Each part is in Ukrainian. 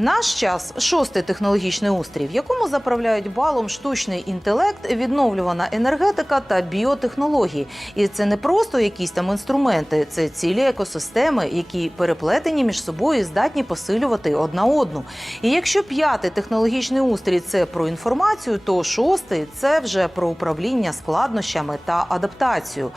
Наш час шостий технологічний устрій, в якому заправляють балом штучний інтелект, відновлювана енергетика та біотехнології. І це не просто якісь там інструменти, це цілі екосистеми, які переплетені між собою і здатні посилювати одна одну. І якщо п'ятий технологічний устрій це про інформацію, то шостий це вже про управління складнощами та адаптацію.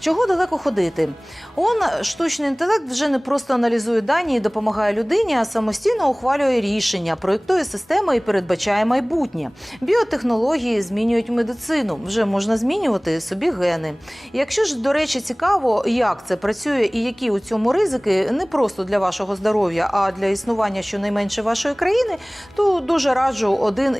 Чого далеко ходити? Он штучний інтелект вже не просто аналізує дані і допомагає людині, а самостійно ухвалює рішення, проєктує системи і передбачає майбутнє. Біотехнології змінюють медицину. Вже можна змінювати собі гени. Якщо ж, до речі, цікаво, як це працює і які у цьому ризики не просто для вашого здоров'я, а для існування щонайменше вашої країни, то дуже раджу один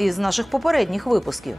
із наших попередніх випусків.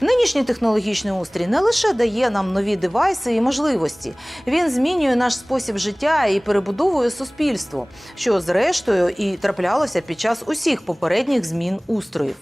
Нинішній технологічний устрій не лише дає нам нові девайси і можливості, він змінює наш спосіб життя і перебудовує суспільство, що зрештою і траплялося під час усіх попередніх змін устроїв.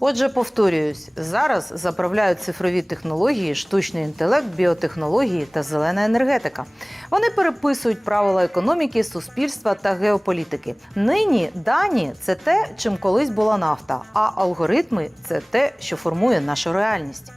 Отже, повторююсь, зараз заправляють цифрові технології, штучний інтелект, біотехнології та зелена енергетика. Вони переписують правила економіки, суспільства та геополітики. Нині дані це те, чим колись була нафта, а алгоритми це те, що формує нашу реальність.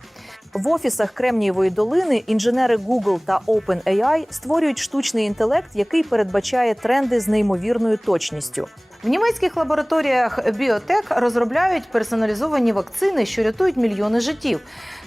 В офісах Кремнієвої долини інженери Google та OpenAI створюють штучний інтелект, який передбачає тренди з неймовірною точністю. В німецьких лабораторіях біотек розробляють персоналізовані вакцини, що рятують мільйони життів.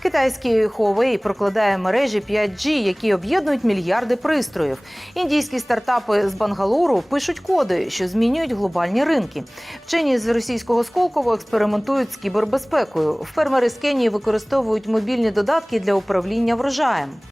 Китайський Huawei прокладає мережі 5G, які об'єднують мільярди пристроїв. Індійські стартапи з Бангалору пишуть коди, що змінюють глобальні ринки. Вчені з російського Сколково експериментують з кібербезпекою. Фермери з Кенії використовують мобільні додатки для управління врожаєм.